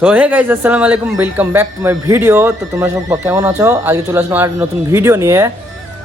তো হে গাইজ আসসালামু আলাইকুম welcome back to my video তো তোমরা সব কেমন আছো? আজকে চলে আসলাম আর নতুন ভিডিও নিয়ে।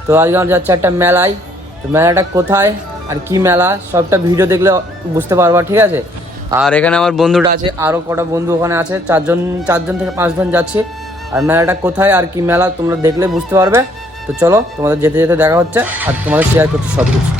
তো আজকে আমরা যাচ্ছি একটা মেলায়। তো মেলাটা কোথায় আর কি মেলা, সবটা ভিডিও দেখলে বুঝতে পারবা, ঠিক আছে? আর এখানে আমার বন্ধুটা আছে আরও কটা বন্ধু ওখানে আছে, চারজন চারজন থেকে পাঁচজন যাচ্ছে। আর মেলাটা কোথায় আর কি মেলা, তোমরা দেখলে বুঝতে পারবে। তো চলো, তোমাদের যেতে যেতে দেখা হচ্ছে, আর তোমাদের শেয়ার করছি সব কিছু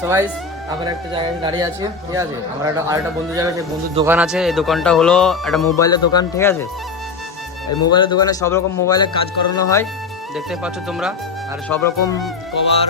সবাই আমরা একটা জায়গায় দাঁড়িয়ে আছি, ঠিক আছে? আমার একটা আর একটা বন্ধু যাবে সেই বন্ধুর দোকান আছে, এই দোকানটা হলো একটা মোবাইলের দোকান, ঠিক আছে? এই মোবাইলের দোকানে সব রকম মোবাইলে কাজ করানো হয়, দেখতে পাচ্ছ তোমরা, আর সব রকম কভার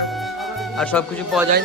আর সব কিছু পাওয়া যায়।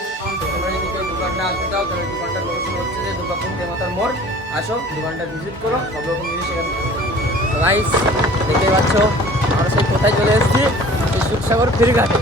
তোমরা দোকানটা আসতে চাও, তাহলে দোকানটার হচ্ছে যে দুর্গাপুর দেমাতার মোড়। আসো, দোকানটা ভিজিট করো, সব রকম জিনিস এখানে রাইস দেখতে পাচ্ছ, আমরা সেই কোথায় চলে এসেছি? সেই সুখসাগর ফেরিঘাটে।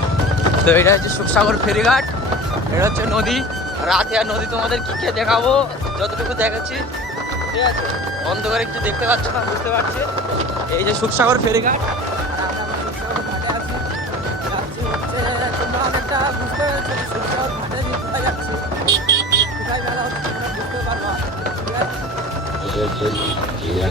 তো এটা হচ্ছে সুখসাগর ফেরিঘাট, এটা হচ্ছে নদী। রাতে আর নদী তোমাদের কি কে দেখাবো? যতটুকু দেখাচ্ছি, ঠিক আছে? অন্ধকারে একটু দেখতে পাচ্ছ না, বুঝতে পারছি? এই যে সুখসাগর ফেরিঘাট।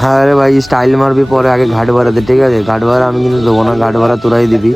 হ্যাঁ রে ভাই স্টাইল মারবি পরে, আগে ঘাট ভাড়াতে ঠিক আছে? ঘাট ভাড়া আমি কিন্তু দেবো না, ঘাট ভাড়া তোরাই দিবি।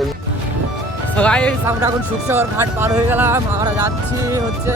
গাইস আমরা এখন সুখসাগর ঘাট পার হয়ে গেলাম। আমরা যাচ্ছি হচ্ছে,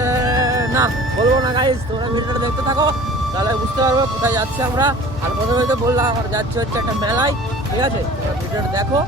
না, বলব না গাইস তোমরা ভিডিওটা দেখতে থাকো, তাহলে বুঝতে পারব কোথায় যাচ্ছি আমরা। আর প্রথমে তো বললাম, আমরা যাচ্ছি হচ্ছে একটা মেলায়, ঠিক আছে? তোমরা ভিডিওটা দেখো।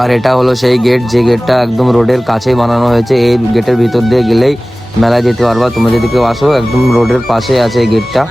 আর এটা হলো সেই গেট যে গেটটা একদম রোডের কাছেই বানানো হয়েছে, এই গেটের ভিতর দিয়ে গেলেই মেলায় যেতে পারবা। তোমরা যদি কেউ আসো, একদম রোডের পাশে আছে এই গেটটা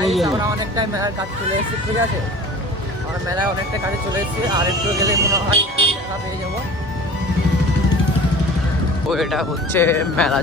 ও, এটা হচ্ছে মেলা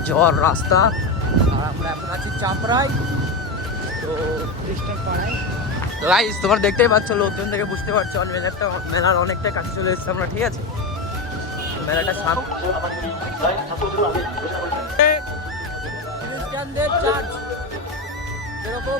রাস্তা। আর তো দেখতেই পাচ্ছ, লোকজন থেকে বুঝতে পারছ একটা মেলার অনেকটা কাছে চলে এসেছি আমরা, ঠিক আছে? মেলাটা সামনে খ্রিস্টানদের চার্চ। যেরকম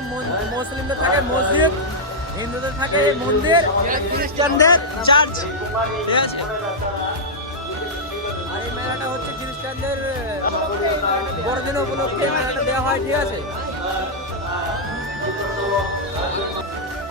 মুসলিমদের থাকে মসজিদ হিন্দুদের থাকে মন্দির খ্রিস্টানদের চার্চ। ঠিক আছে? আর এই মেলাটা হচ্ছে খ্রিস্টানদের বড়দিন উপলক্ষে মেলাটা দেওয়া হয় ঠিক আছে?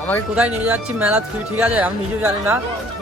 আমাকে কোথায় নিয়ে যাচ্ছি? মেলা ঠিক আছে আমি নিজেও জানি না।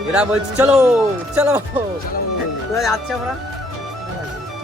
এরা বলছি চলো। চলো। যাচ্ছি আমরা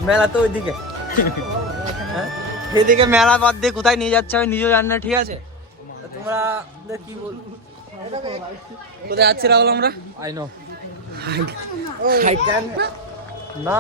মেলা তো ওইদিকে। হ্যাঁ? এদিকে মেলা বাদ দিয়ে কোথায় নিয়ে যাচ্ছে আমি নিজেও জানি না ঠিক আছে? তোমরা কি বল কোথায় যাচ্ছি রাহুল আমরা? I know? না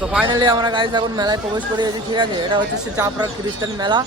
তো ফাইনালি আমরা গাইজ এখন মেলায় প্রবেশ করে গেছি ঠিক আছে? এটা হচ্ছে সে চাপড়া খ্রিস্টান মেলা।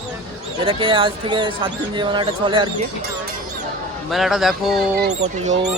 এটাকে আজ থেকে সাত দিন যে মেলাটা চলে আর কি। মেলাটা দেখো কতজন।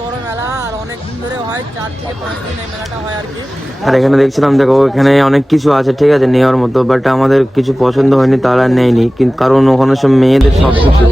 বড় মেলা আর অনেক দিন ধরে হয় চার থেকে পাঁচ দিন এই মেলাটা হয় আর কি। আর এখানে দেখছিলাম দেখো এখানে অনেক কিছু আছে ঠিক আছে নেওয়ার মতো বাট আমাদের কিছু পছন্দ হয়নি তারা নেয়নি কিন্তু কারণ ওখানে সব মেয়েদের সব কিছু।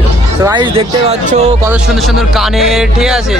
দেখতে পাচ্ছ কত সুন্দর সুন্দর কানের ঠিক আছে?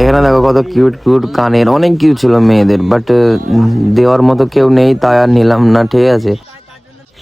এখানে দেখো কত কিউট কিউট কানের অনেক কিছু ছিল মেয়েদের বাট দেওয়ার মতো কেউ নেই তাই আর নিলাম না ঠিক আছে।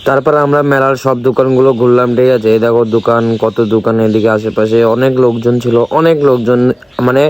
তারপরে আমরা মেলার সব দোকানগুলো ঘুরলাম, ঠিক আছে? এই দেখো দোকান, কত দোকান এদিকে আশেপাশে। অনেক লোকজন ছিল, অনেক লোকজন মানে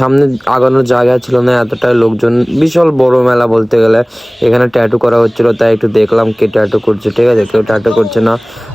সামনে আগানোর জায়গা ছিল না এতটাই লোকজন। বিশাল বড় মেলা বলতে গেলে। এখানে ট্যাটু করা হচ্ছিল, তাই একটু দেখলাম কে ট্যাটু করছে, ঠিক আছে? কেউ ট্যাটু করছে না।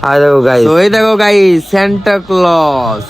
আর দেখো গাই এই দেখো গাই স্যান্টা ক্লস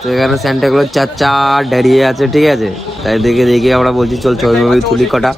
তো এখানে স্যান্টা চার চাচা দাঁড়িয়ে আছে, ঠিক আছে? তাই দেখে দেখে আমরা বলছি, চল ছবি তুলি কটা।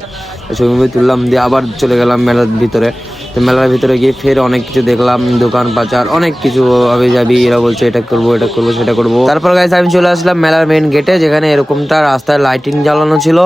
ছবি মুভি তুললাম দিয়ে আবার চলে গেলাম মেলার ভিতরে। তো মেলার ভিতরে গিয়ে ফের অনেক কিছু দেখলাম দোকান পাচার অনেক কিছু হবে যাবি এরা বলছে এটা করব এটা করব সেটা করব। তারপর গাইস আমি চলে আসলাম মেলার মেন গেটে যেখানে এরকমটা রাস্তায় লাইটিং জ্বালানো ছিল।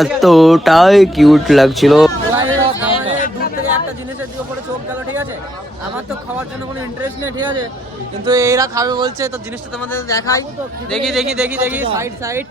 এতটাই কিউট লাগছিল। আমাদের দূর থেকে একটা জিনিসের দিকে পরে চোখ গেল ঠিক আছে আমার তো খাওয়ার জন্য কোনো ইন্টারেস্ট নেই ঠিক আছে কিন্তু এরা খাবে বলছে তো জিনিসটা তোমাদের দেখাই। দেখি দেখি দেখি দেখি। Side side.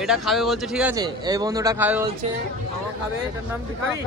এটা খাবে বলছে ঠিক আছে? এই বন্ধুটা খাবে বলছে আমার খাবে? এটার নাম কি খাবি?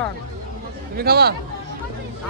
তুমি খাবা?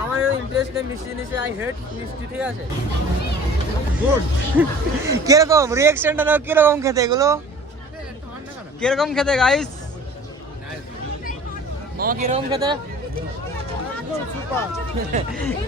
আমার ইন্টারেস্ট নেই মিষ্টি জিনিসে আই হেট মিষ্টি ঠিক আছে? কীরকম? রিয়াকশনটা দাও কীরকম খেতে এগুলো? কীরকম খেতে গাইস মামা কীরকম খেতে?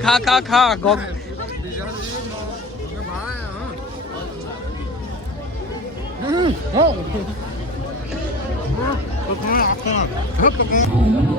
খা খা খা গগ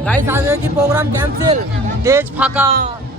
গাইস আজকে কি প্রোগ্রাম ক্যান্সেল স্টেজ ফাঁকা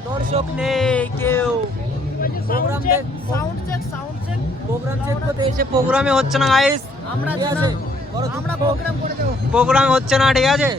দর্শক নেই কেউ program sound check sound check program check করতে এসে প্রোগ্রামে হচ্ছে না গাইস আমরা আছে আমরা প্রোগ্রাম করে দেব। প্রোগ্রাম হচ্ছে না ঠিক আছে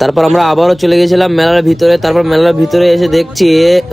তারপর আমরা আবারও চলে গেছিলাম মেলার ভিতরে। তারপর মেলার ভিতরে এসে দেখছি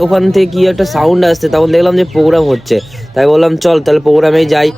ওখান থেকে কি একটা সাউন্ড আসছে। তখন দেখলাম যে প্রোগ্রাম হচ্ছে। তাই বললাম চল তাহলে প্রোগ্রামেই যাই।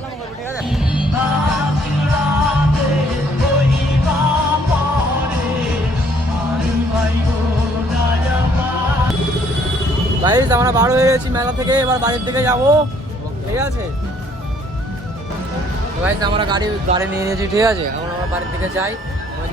গাইস আমরা বার হয়ে গেছি মেলা থেকে, এবার বাড়ির দিকে যাব। ঠিক আছে? গাইস আমরা গাড়ি গাড়ি নিয়ে নিয়েছি, ঠিক আছে? এখন আমরা বাড়ির দিকে যাই।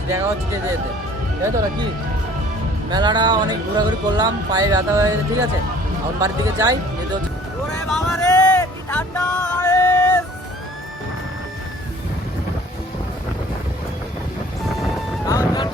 দেখা হচ্ছে যেতে। যেতে তাই তো কি? মেলাটা অনেক ঘোরাঘুরি করলাম, পায়ে ব্যথা হয়ে গেছে, ঠিক আছে? এখন বাড়ির দিকে যাই যেতে হচ্ছে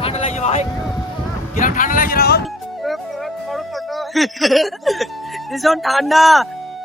ঠান্ডা লাগছে ভাই। কিরম ঠান্ডা লাগছে রাহুল? ভীষণ ঠান্ডা।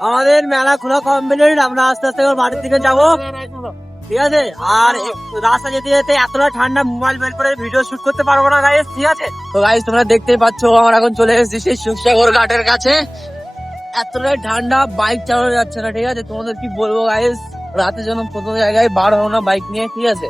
আমাদের মেলা খোলা কমপ্লিট আমরা আস্তে আস্তে করে বাড়ির দিকে যাব। ঠিক আছে? আর একটু রাস্তা যেতে যেতে এতটা ঠান্ডা মোবাইল বের করে ভিডিও শুট করতে পারব না গাইস ঠিক আছে? তো গাইস তোমরা দেখতেই পাচ্ছ আমরা এখন চলে এসেছি সেই সুখসাগর ঘাটের কাছে। এতটাই ঠান্ডা বাইক চালানো যাচ্ছে না ঠিক আছে? তোমাদের কি বলব গাইস রাতে যেন কোথাও জায়গায় বার হব না বাইক নিয়ে ঠিক আছে?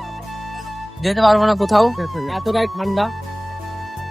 যেতে পারব না কোথাও। এতটাই ঠান্ডা।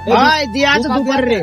ভাই দিয়া আছে দুপার। রে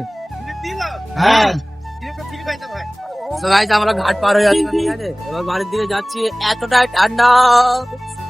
হ্যাঁ। তো গাইস আমরা ঘাট পার হয়ে যাচ্ছি, ঠিক আছে? এবার বাড়ির দিকে যাচ্ছি। এতটাই ঠান্ডা।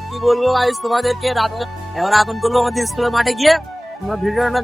কি বলব গাইস তোমাদেরকে রাত এবার এখন করব আমাদের স্কুলের মাঠে গিয়ে। তোমরা ভিডিওটা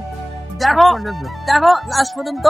দেখো দেখো লাস্ট পর্যন্ত।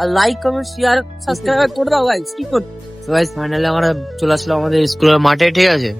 আর লাইক কমেন্ট শেয়ার সাবস্ক্রাইব করে দাও গাইস কি কর তো গাইস ফাইনালি আমরা চলে আসলাম আমাদের স্কুলের মাঠে, ঠিক আছে?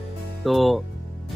তো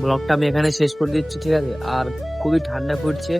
ব্লগটা আমি এখানে শেষ করে দিচ্ছি, ঠিক আছে? আর খুবই ঠান্ডা পড়ছে।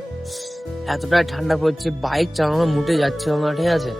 এতটাই ঠান্ডা পড়ছে বাইক চালানো মুটে যাচ্ছে আমরা, ঠিক আছে?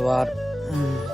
এবার,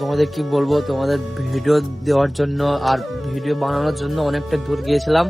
তোমাদের কি বলব, তোমাদের ভিডিও দেওয়ার জন্য আর ভিডিও বানানোর জন্য অনেকটা দূর গিয়েছিলাম।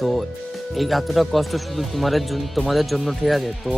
তো এই এতটা কষ্ট শুধু তোমাদের জন্য তোমাদের জন্য, ঠিক আছে? তো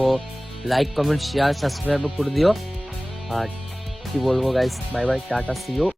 লাইক কমেন্ট শেয়ার সাবস্ক্রাইব করে দিও। আর কি বলব guys bye bye tata see you